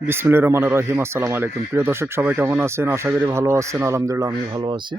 বিসমুল্লাহ রহমান রহিম, আসসালামু আলাইকুম। প্রিয় দর্শক, সবাই কেমন আছেন? আশা করি ভালো আছেন, আলহামদুলিল্লাহ আমি ভালো আছি।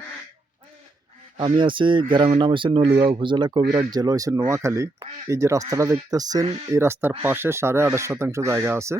আমি আছি, গ্রামের নাম হচ্ছে নলুয়া উপজেলা কবিরাট জেলা হয়েছে নোয়াখালী। এই যে রাস্তাটা দেখতেছেন, এই রাস্তার পাশে সাড়ে আঠাশ শতাংশ জায়গা আছে।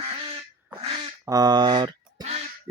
আর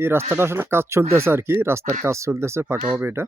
এই রাস্তাটা আসলে কাজ চলতেছে আর কি, রাস্তার কাজ চলতেছে, ফাঁকা হবে এটা।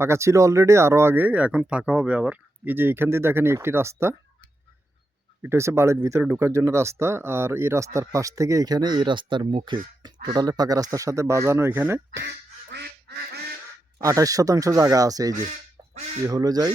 ফাঁকা ছিল অলরেডি আরও আগে, এখন ফাঁকা হবে আবার। এই যে এইখান দিয়ে দেখেন একটি রাস্তা। এটা হচ্ছে বাড়ির ভিতরে ঢোকার জন্য রাস্তা, আর এই রাস্তার পাশ থেকে এখানে, এই রাস্তার মুখে। টোটালে ফাঁকা রাস্তার সাথে বাজানো এখানে। আঠাশ শতাংশ জায়গা আছে এই যে। এ হলো যাই।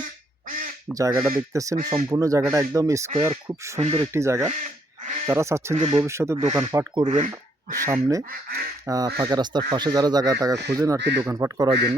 জায়গাটা দেখতেছেন, সম্পূর্ণ জায়গাটা একদম স্কোয়ার খুব সুন্দর একটি জায়গা। যারা চাচ্ছেন যে ভবিষ্যতে দোকানপাট করবেন সামনে ফাঁকা রাস্তার পাশে যারা জায়গা টাকা খোঁজেন আর কি দোকানপাট করার জন্য,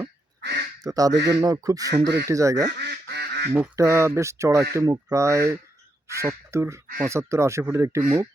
তো তাদের জন্য খুব সুন্দর একটি জায়গা। মুখটা বেশ চড়া একটি মুখ, প্রায় সত্তর, পঁচাত্তর, আশি ফুটের একটি মুখ।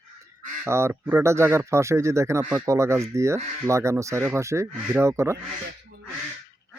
আর পুরাটা জায়গার এই যে দেখেন আপনার কলা গাছ দিয়ে লাগানো চারিপাশে ঘেরাও করা।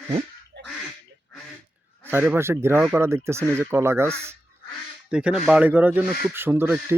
হুম? চারিপাশে ঘেরাও করা দেখতেছেন এই যে কলা গাছ। তো এখানে বাড়ি করার জন্য খুব সুন্দর একটি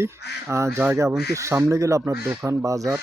জায়গা এবং কি সামনে গেলে আপনার দোকান, বাজার,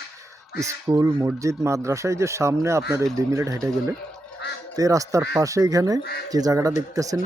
স্কুল, মসজিদ, মাদ্রাসা, এই যে সামনে আপনার এই দুই মিনিট হেঁটে গেলে। তো এই রাস্তার পাশে এখানে যে জায়গাটা দেখতেছেন,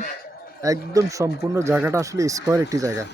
একদম সম্পূর্ণ জায়গাটা আসলে স্কোয়ার একটি জায়গা।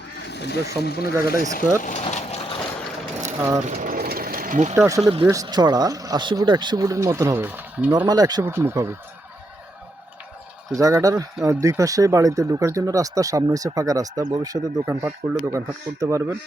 একদম সম্পূর্ণ জায়গাটা স্কোয়ার। আর মুখটা আসলে বেশ ছড়া আশি ফুট, একশো ফুটের মতন হবে। নর্মাল একশো ফুট মুখ হবে। তো জায়গাটার দুই পাশে বাড়িতে ঢোকার জন্য রাস্তা, সামনে হচ্ছে ফাঁকা রাস্তা। ভবিষ্যতে দোকানপাট করলে দোকানপাট করতে পারবেন।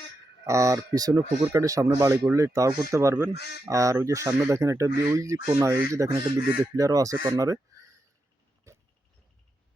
আর পিছনে পুকুর কাটে, সামনে বাড়ি করলে তাও করতে পারবেন। আর ওই যে সামনে দেখেন একটা, ওই যে কোনায়, ওই যে দেখেন একটা বিদ্যুতের ফিলারও আছে কর্নারে।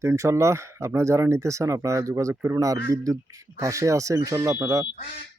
তো ইনশাল্লাহ আপনারা যারা নিতে চান আপনারা যোগাযোগ করবেন। আর বিদ্যুৎ পাশে আছে ইনশাল্লাহ আপনারা।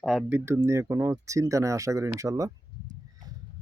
আহ, বিদ্যুৎ নিয়ে কোনো চিন্তা নেই আশা করি ইনশাল্লাহ।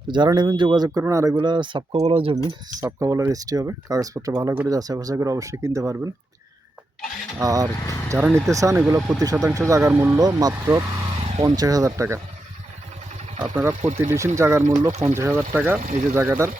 তো যারা নেবেন যোগাযোগ করবেন। আর এগুলো সাবকাবলা জমি সাবকাবলা রেজিস্ট্রি হবে। কাগজপত্র ভালো করে যাচাই বাছাই করে অবশ্যই কিনতে পারবেন। আর যারা নিতে চান এগুলো প্রতি শতাংশ জায়গার মূল্য মাত্র পঞ্চাশ হাজার টাকা। আপনারা প্রতি ডিসিম জায়গার মূল্য পঞ্চাশ হাজার টাকা। এই যে জায়গাটার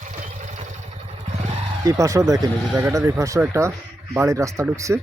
এই পাশেও দেখেন এই যে জায়গাটার এই পাশেও একটা বাড়ির রাস্তা ঢুকছে।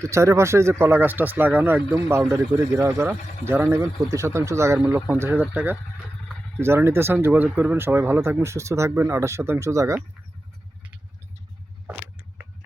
তো চারিপাশে যে কলা গাছ টাছ লাগানো, একদম বাউন্ডারি করে ঘেরাও করা। যারা নেবেন প্রতি শতাংশ জায়গার মূল্য পঞ্চাশ হাজার টাকা। তো যারা নিতে চান যোগাযোগ করবেন, সবাই ভালো থাকবেন, সুস্থ থাকবেন, আঠাশ শতাংশ জায়গা।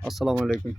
আসসালামু আলাইকুম।